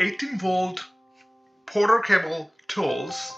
18 volt Porter cable tools,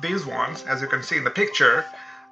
these ones, as you can see in the picture,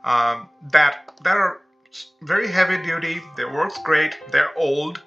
um, that, that are very heavy duty, they work great, they're old,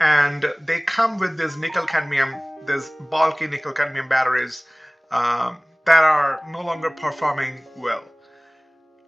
and they come with this nickel cadmium, this bulky nickel cadmium batteries um, that are no longer performing well.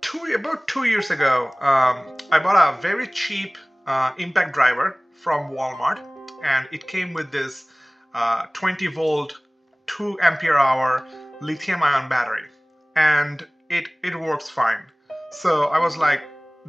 Two, about two years ago, um, I bought a very cheap uh, impact driver from Walmart, and it came with this uh, 20 volt, 2 ampere hour lithium ion battery, and it it works fine. So I was like,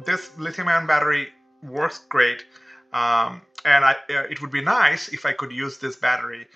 this lithium ion battery works great, um, and I, uh, it would be nice if I could use this battery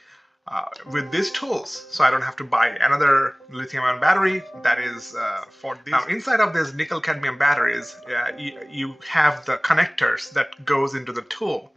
uh, with these tools so I don't have to buy another lithium ion battery that is uh, for these. Now inside of these nickel cadmium batteries uh, you, you, have the connectors that goes into the tool.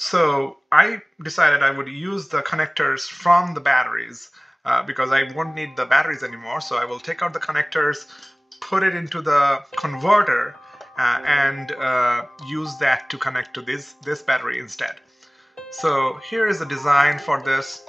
So I decided I would use the connectors from the batteries uh, because I won't need the batteries anymore so I will take out the connectors put it into the converter uh, and uh, use that to connect to this, this battery instead. So here is the design for this.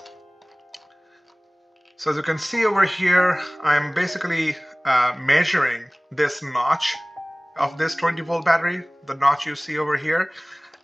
So as you can see over here, I'm basically uh, measuring this notch of this 20 volt battery, the notch you see over here,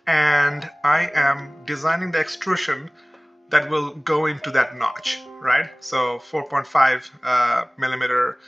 and I am designing the extrusion that will go into that notch, right? So 4.5 uh, millimeter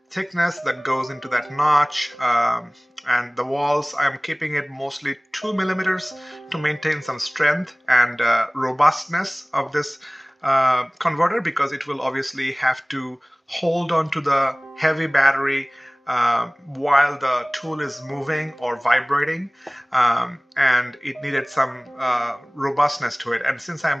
thickness that goes into that notch, um, and the walls I'm keeping it mostly 2 millimeters to maintain some strength and uh, robustness of this uh, converter because it will obviously have to hold on to the heavy battery uh, while the tool is moving or vibrating um, and it needed some uh, robustness to it and since I'm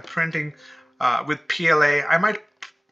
printing uh, with PLA I might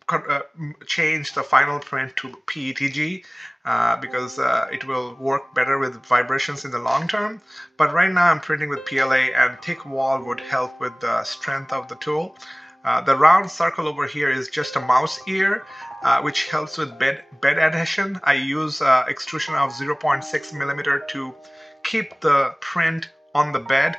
uh, change the final print to PETG uh, because uh, it will work better with vibrations in the long term. But right now I'm printing with PLA and thick wall would help with the strength of the tool. Uh, the round circle over here is just a mouse ear, uh, which helps with bed, bed adhesion. I use uh, extrusion of 0.6 millimeter to keep the print on the bed,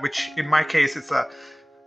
which in my case it's a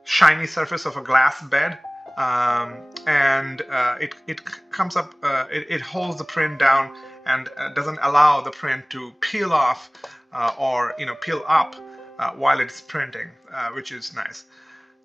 shiny surface of a glass bed um, and uh, it, it comes up, uh, it, it, holds the print down and uh, doesn't allow the print to peel off uh, or you know peel up uh, while it's printing, uh, which is nice.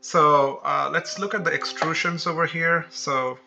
So let's look at the extrusions over here. So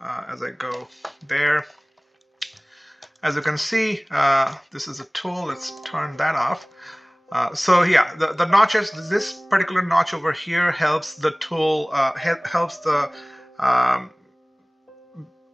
as I go there, as you can see, this is a tool. Let's turn that off. Uh, so yeah, the, the notches, this particular notch over here helps the tool, uh, helps the um,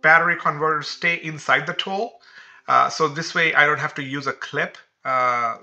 battery converter stay inside the tool. Uh, so this way I don't have to use a clip uh,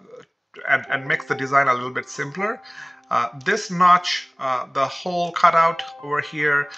and, and makes the design a little bit simpler. Uh, this notch, the hole cutout over here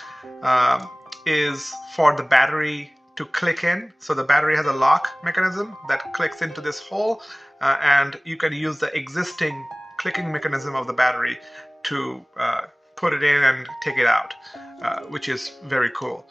um, is for the battery to click in. So the battery has a lock mechanism that clicks into this hole uh, and you can use the existing clicking mechanism of the battery to uh, put it in and take it out, uh, which is very cool.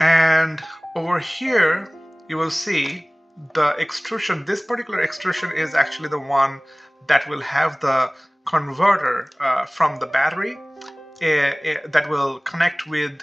And over here, you will see the extrusion. This particular extrusion is actually the one that will have the converter uh, from the battery uh, that will connect with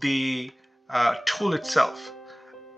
the uh, tool itself.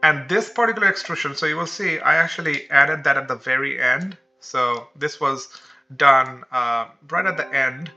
And this particular extrusion, so you will see I actually added that at the very end. So this was done uh, right at the end.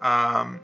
Um,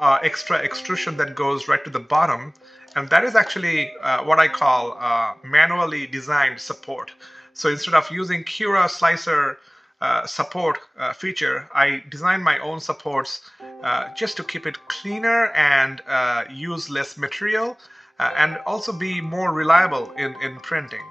uh, extra extrusion that goes right to the bottom. And that is actually uh, what I call uh, manually designed support. So instead of using Cura slicer uh, support uh, feature, I designed my own supports just to keep it cleaner and use less material uh, and also be more reliable in, in printing.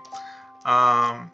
Um,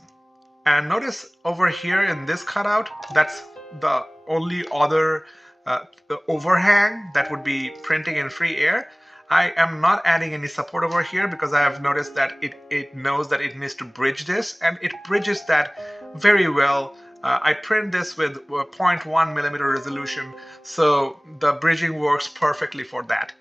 and notice over here in this cutout, that's the only other uh, the overhang that would be printing in free air. I am not adding any support over here because I have noticed that it, it knows that it needs to bridge this and it bridges that very well. Uh, I print this with 0.1 millimeter resolution, so the bridging works perfectly for that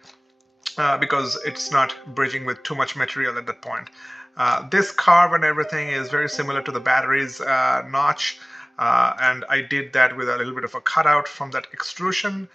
uh, because it's not bridging with too much material at that point. Uh, this carve and everything is very similar to the battery's uh, notch uh, and I did that with a little bit of a cutout from that extrusion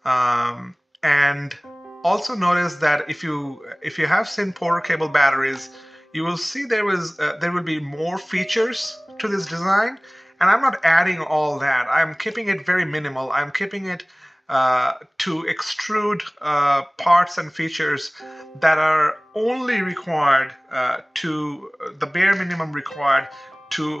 um, and also notice that if you if you have syn porter cable batteries, you will see there was uh, there will be more features to this design, and I'm not adding all that. I'm keeping it very minimal. I'm keeping it uh, to extrude uh, parts and features that are only required uh, to the bare minimum required to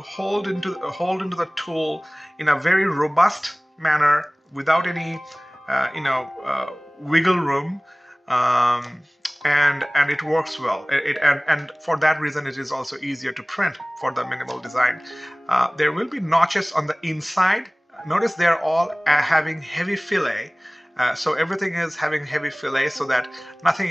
hold into hold into the tool in a very robust manner without any uh, you know uh, wiggle room um, and and it works well. It, it, and, and for that reason it is also easier to print for the minimal design. Uh, there will be notches on the inside. Notice they're all uh, having heavy fillet uh, so everything is having heavy fillet so that nothing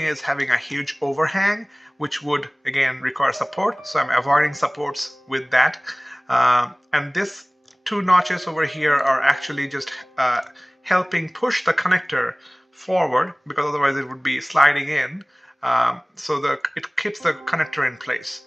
is having a huge overhang which would again require support. So I'm avoiding supports with that. Uh, and this two notches over here are actually just uh, helping push the connector forward because otherwise it would be sliding in. Um, so the it keeps the connector in place.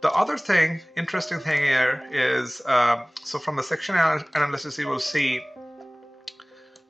The other thing interesting thing here is uh, so from the section analysis you will see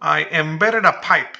I embedded a pipe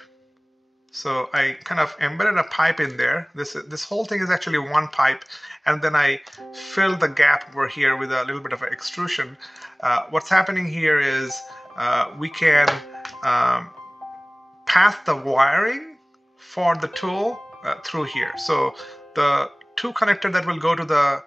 so I kind of embedded a pipe in there this this whole thing is actually one pipe and then I filled the gap over here with a little bit of an extrusion uh, what's happening here is uh, we can um, pass the wiring for the tool uh, through here. So the two connector that will go to the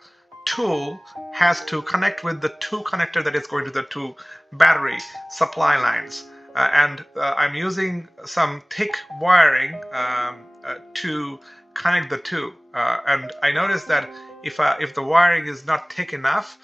tool has to connect with the two connector that is going to the two battery supply lines. Uh, and uh, I'm using some thick wiring um, uh, to connect the two. Uh, and I noticed that if, uh, if the wiring is not thick enough,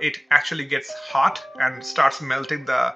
it actually gets hot and starts melting the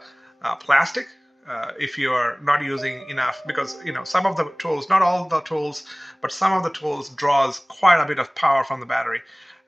plastic uh, if you are not using enough because you know some of the tools not all the tools but some of the tools draws quite a bit of power from the battery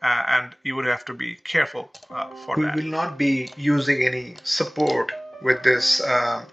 uh, and you would have to be careful uh, for we that. We will not be using any support with this uh,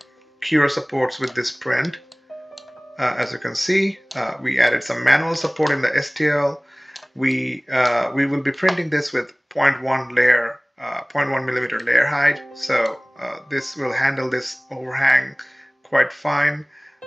Cura supports with this print. Uh, as you can see, uh, we added some manual support in the STL. We, uh, we will be printing this with 0.1 layer uh, 0.1 millimeter layer height. So uh, this will handle this overhang quite fine.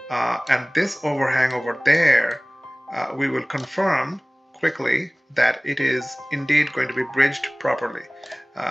Uh, and this overhang over there, we will confirm quickly that it is indeed going to be bridged properly.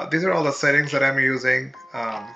These are all the settings that I'm using um,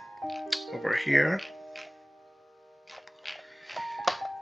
over here.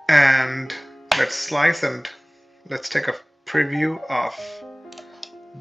And let's slice and let's take a preview of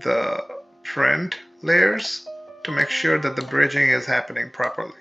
the print layers to make sure that the bridging is happening properly.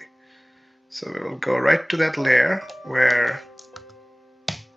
So we will go right to that layer where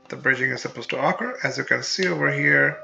the bridging is supposed to occur. As you can see over here,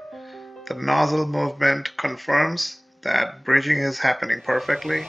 the nozzle movement confirms that bridging is happening perfectly.